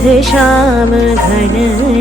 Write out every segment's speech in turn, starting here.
श्याम घन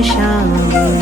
श्याम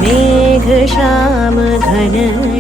मेघ श्याम घन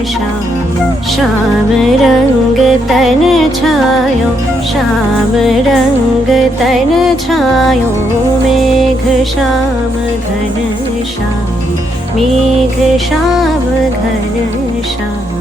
श्याम श्याम रंग तन छायो श्याम रंग तन छायो मेघ श्याम घन श्याम मेघ श्याम घन श्याम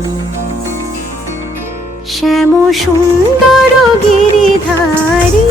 শ্যাম সুন্দর গিরিধারী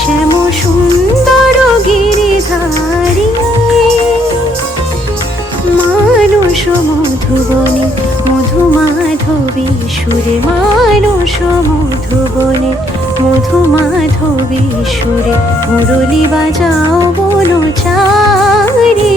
শ্যাম সুন্দর গিরিধারী মানস মধুবনে মধু মাধবী সুরে মানস মধুবনে মধু মাধবী সুরে, মুরলি বাজাও বলো চারি,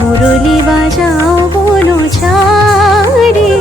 মুরলি বাজাও বলো চারি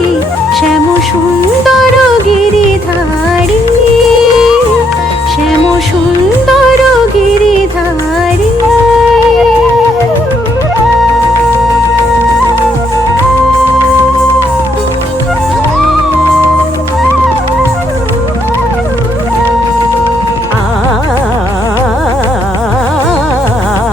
শ্যাম সুন্দর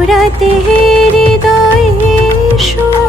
মধুরাতে হৃদয়ে এসো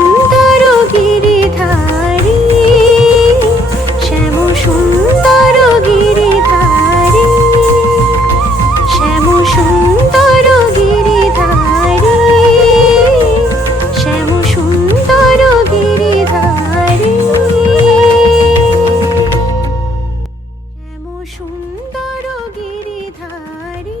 সুন্দর গিরিধারী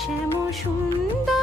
শ্যাম সুন্দর